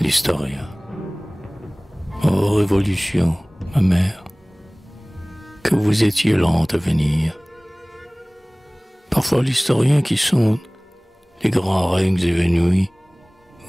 l'historien. Ô révolution, ma mère, que vous étiez lente à venir. Parfois l'historien qui sonde les grands règnes évanouis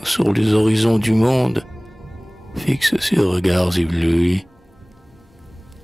sur les horizons du monde fixe ses regards éblouis,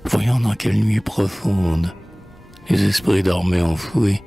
voyant dans quelle nuit profonde les esprits dormaient enfouis,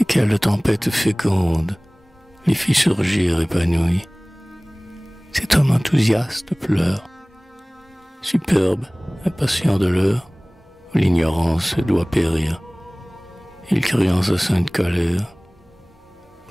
et quelle tempête féconde les fit surgir épanouis. Cet homme enthousiaste pleure, superbe, impatient de l'heure, l'ignorance doit périr. Il crie en sa sainte colère.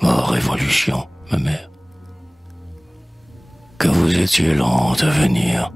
Oh, révolution, ma mère, que vous étiez lente à venir.